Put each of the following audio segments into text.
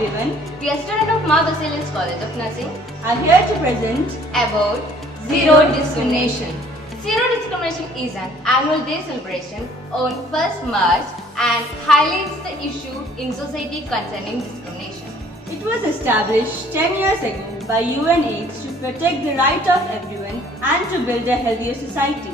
a student of Mar Baselios College of Nursing I'm here to present about Zero Discrimination. Zero Discrimination is an annual day celebration on 1st March and highlights the issue in society concerning discrimination. It was established 10 years ago by UNAIDS to protect the right of everyone and to build a healthier society.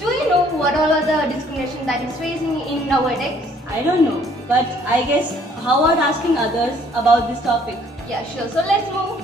Do you know what all are the discrimination that is facing in nowadays? I don't know, but I guess how about asking others about this topic? Yeah, sure. So let's move.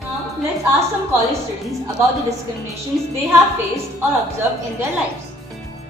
Now, let's ask some college students about the discriminations they have faced or observed in their lives.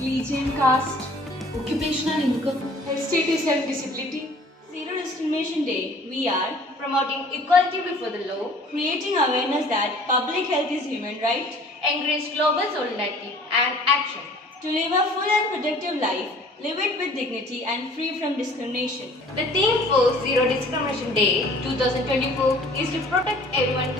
religion, caste, occupational income, health status and disability. Zero Discrimination Day, we are Promoting equality before the law, creating awareness that public health is human right, encourage global solidarity and action. to live a full and productive life, live it with dignity and free from discrimination. The theme for Zero Discrimination Day 2024 is to protect everyone's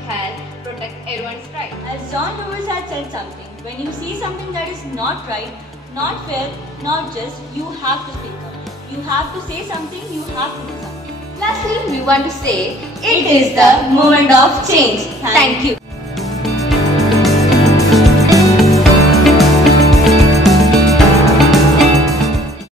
health, protect everyone's right. As John Lewis had said something, when you see something that is not right, not fair, not just, you have to speak up. You have to say something, you have to do something. Lastly, we want to say it is the moment of change. Thank you.